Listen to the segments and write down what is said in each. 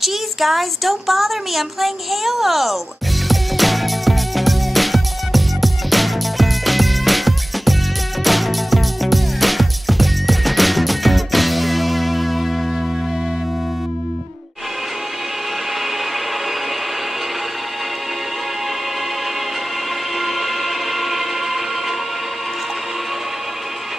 Geez, guys, don't bother me. I'm playing Halo.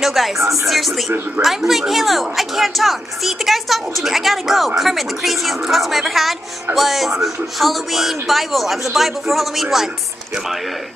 No, guys, seriously. I'm playing Halo. I can't talk. See, the guy's talking to me. I gotta go. Carmen, the craziest costume I ever had was Halloween Bible. I was a Bible for Halloween once. MIA.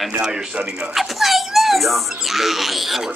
And now you're setting up. I'm playing this! of